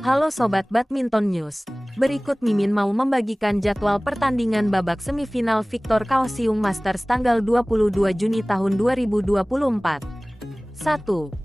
Halo Sobat Badminton News. Berikut Mimin mau membagikan jadwal pertandingan babak semifinal Victor Kaohsiung Masters tanggal 22 Juni tahun 2024. 1.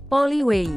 Poli Wei.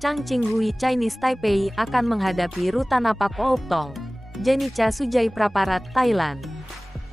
Chang Qinghui Chinese Taipei akan menghadapi Rutanapak Ouptong. Jenica Sujai Praparat, Thailand.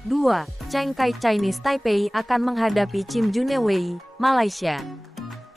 2. Cheng Kai Chinese Taipei akan menghadapi Chim Junewei, Malaysia.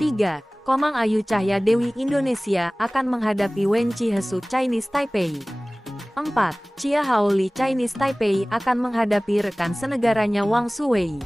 3. Komang Ayu Cahya Dewi Indonesia akan menghadapi Wen Chihesu Chinese Taipei. 4. Chia Haoli Chinese Taipei akan menghadapi rekan senegaranya Wang Suwei.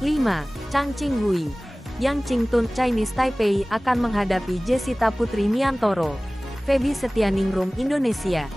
5. Chang Qinghui. Yang Qingtun Chinese Taipei akan menghadapi Jessica Putri Miantoro. Feby Setianingrum Indonesia.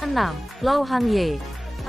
6. Lau Hangye.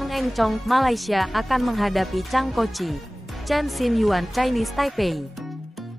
Eng Eng Chong Malaysia akan menghadapi Chang Kochi. Chen Xin Yuan Chinese Taipei.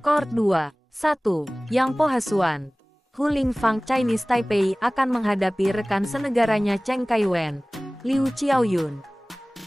Court 2. 1. Yang Po Hasuan. Hu Lingfang Chinese Taipei akan menghadapi rekan senegaranya Cheng Kaiwen, Liu Xiaoyun.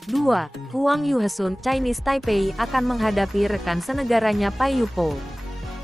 2. Huang Yuhasun Chinese Taipei akan menghadapi rekan senegaranya Pai Yupo.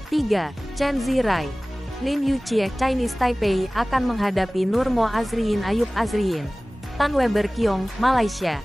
3. Chen Zirai. Lin Yuchie Chinese Taipei akan menghadapi Nurmo Azriin Ayub Azriin. Tan Weber Kiong, Malaysia.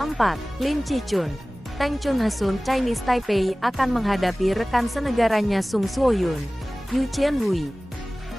4. Lin Chichun. Teng Chun Hasun Chinese Taipei akan menghadapi rekan senegaranya Sung Suoyun, Yu Chen Hui.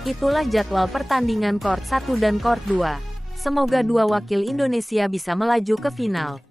Itulah jadwal pertandingan Court 1 dan Court 2. Semoga dua wakil Indonesia bisa melaju ke final.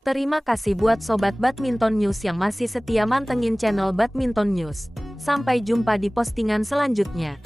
Terima kasih buat Sobat Badminton News yang masih setia mantengin channel Badminton News. Sampai jumpa di postingan selanjutnya.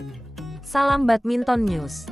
Salam Badminton News.